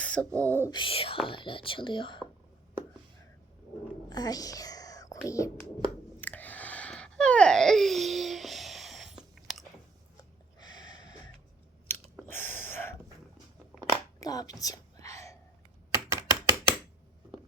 sabah olmuş. Hala çalıyor. Ay koyayım. Ay. Ne yapacağım?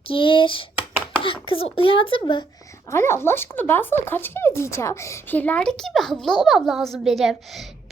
Gir. Hah, kızım uyandın mı? Anne Allah aşkına ben sana kaç kere diyeceğim. Filmlerdeki gibi hızlı olmam lazım benim.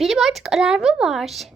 Benim artık alarmım var.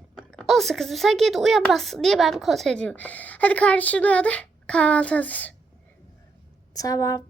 Olsun kızım sen de uyanmazsın diye ben bir kontrol ediyorum. Hadi kardeşini uyandır. Kahvaltı hazır. Tamam.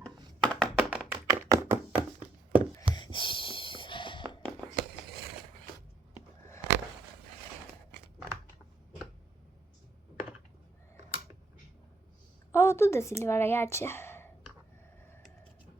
Oldu da Silver'a gerçi.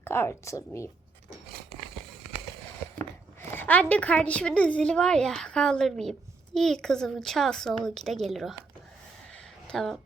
Kartırmayayım. Anne kardeşimin de zili var ya kaldırmayayım. İyi kızım çalsın o iki de gelir o. Tamam.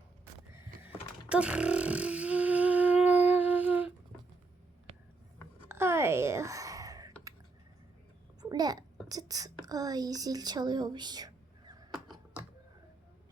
Ay. Bu ne? Çıt. Ay zil çalıyormuş.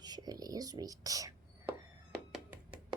Şöyle 102.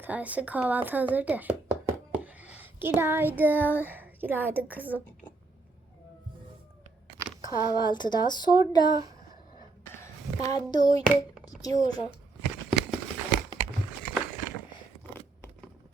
Kalsın kahvaltı hazırdır. Günaydın. Günaydın kızım. Kahvaltıdan sonra ben oyuna gidiyorum.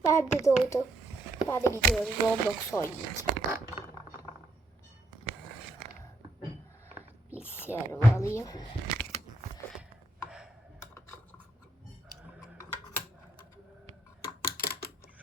Ben de doydum. Ben de gidiyorum. Roblox oynayacağım. Bilgisayarımı alayım.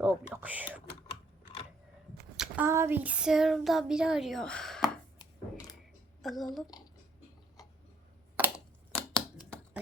Roblox. Aa bilgisayarımdan biri arıyor. Alalım.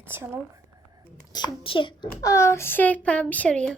Açalım. Ki? Aa şey pembiş arıyor.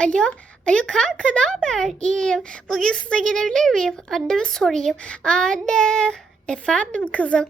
Alo. Alo kanka ne haber? İyiyim. Bugün size gelebilir miyim? Anneme sorayım. Anne. Efendim kızım.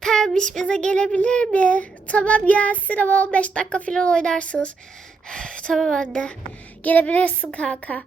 Pembiş bize gelebilir mi? Tamam gelsin ama 15 dakika falan oynarsınız. tamam anne. Gelebilirsin kanka.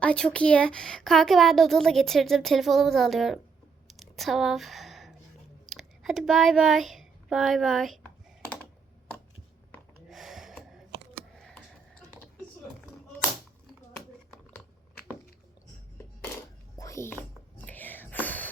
Ay çok iyi. Kanka ben de odala getirdim. Telefonumu da alıyorum. Tamam. Hadi bay bay. Bay bay. Koyayım.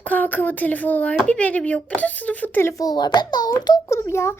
Kankamın telefonu var. Bir benim yok. Bütün sınıfın telefonu var. Ben daha orada okudum ya.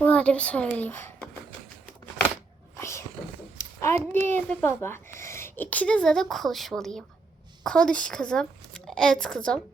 Bunu anneme söylemeliyim. Ay. Anne ve baba. İkinizle de konuşmalıyım. Konuş kızım. Evet kızım.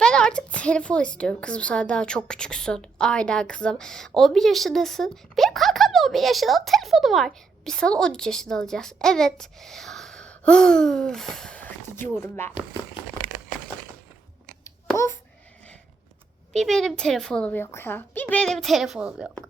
Ben artık telefon istiyorum kızım. Sen daha çok küçüksün. Aynen kızım. 11 yaşındasın. Benim kankam da 11 yaşında. Telefonu var. Biz sana 13 yaşında alacağız. Evet. Of. Gidiyorum ben. Of. Bir benim telefonum yok ya. Bir benim telefonum yok.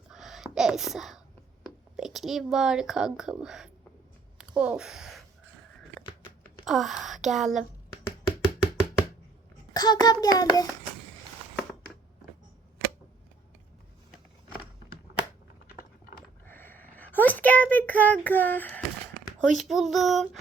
Neyse. Bekleyeyim bari kankamı. Of. Ah geldim. Kankam geldi. Hoş geldin kanka. Hoş buldum.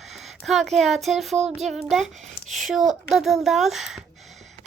Kanka ya telefonum cebimde. Şu dadıl da al.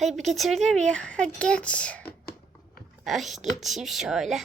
Hayır bir geçebilir miyim? Ha, geç. Ay geçeyim şöyle.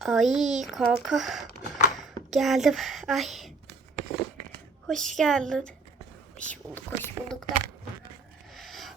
Ay kanka. Geldim. Ay. Hoş geldin. Hoş bulduk, hoş bulduk da.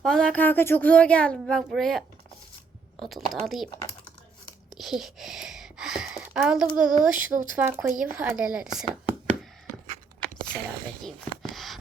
Vallahi kanka çok zor geldim ben buraya. Odunu da alayım. Aldım da şunu mutfağa koyayım. Annelere selam. Selam edeyim.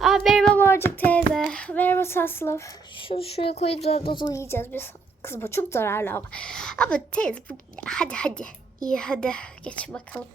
Aa, merhaba Borcuk teyze. Merhaba tatlım. Şunu şuraya koyayım da yiyeceğiz biz. Kız bu çok zararlı ama. Ama teyze bu... hadi hadi. İyi hadi geç bakalım.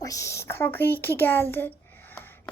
Ay kanka iyi ki geldin.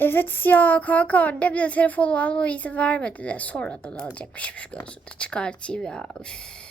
Evet ya kanka annem de telefonu almama izin vermedi de sonradan alacakmışmış gözünü çıkartayım ya. Üf.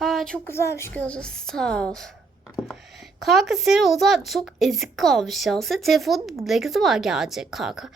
Aa çok güzelmiş gözü sağ ol. Kanka senin odan çok ezik kalmış ya. Senin telefonun ne zaman gelecek kanka?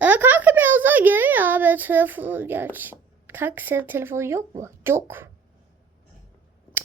Ee, kanka birazdan gelir ya ben telefonu gerçi. Kanka senin telefonun yok mu? Yok.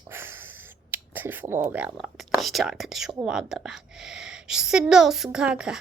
Of, telefon olmayan vardı. Hiç arkadaş olmam da ben. Şu senin olsun kanka.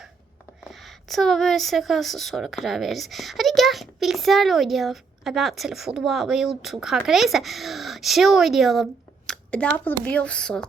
Tamam öyle kalsın sonra karar veririz. Hadi gel bilgisayarla oynayalım. Ay ben telefonumu almayı unuttum kanka. Neyse şey oynayalım. Ne yapalım biliyor musun?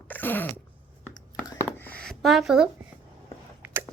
Ne yapalım?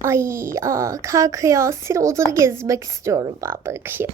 Ay aa, kanka ya senin odanı gezmek istiyorum ben bakayım.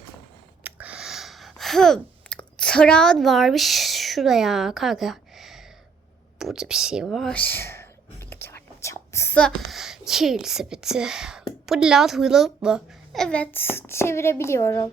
Hım, tarağın varmış şuraya kanka. Burada bir şey var. Çantası. Kirli sepeti. Bu lan hıyılıp mı? Evet çevirebiliyorum.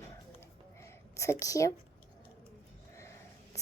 Takayım.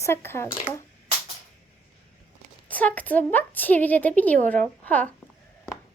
Tak kanka. Taktım bak çevirebiliyorum. Ha.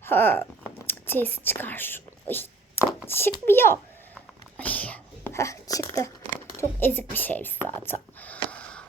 Ha. Teyze çıkar. Ay, çıkmıyor. Ay. Heh, çıktı. Çok ezik bir şeymiş zaten.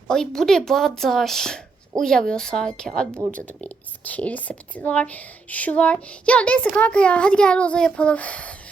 Ay bu ne bandaj. Uyamıyor sanki. Ay burada da bir kirli sepeti var. Şu var. Ya neyse kanka ya. Hadi gel oza yapalım.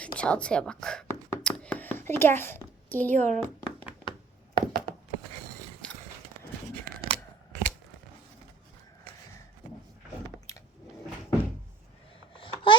Şu çantaya bak. Hadi gel. Geliyorum.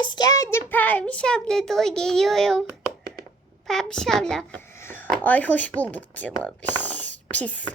Hoş geldin Permiş abla. Dur geliyorum. Permiş abla. Ay hoş bulduk canım. Pis.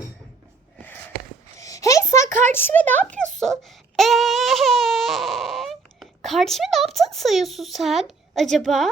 Hey sen kardeşime ne yapıyorsun? Eee. Kardeşime ne yaptığını sayıyorsun sen acaba?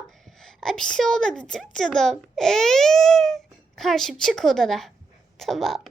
Ay bir şey olmadı değil mi canım? Eee. Karşım çık odana. Tamam.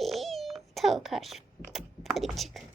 İyi, Tamam karşım. Hadi çık.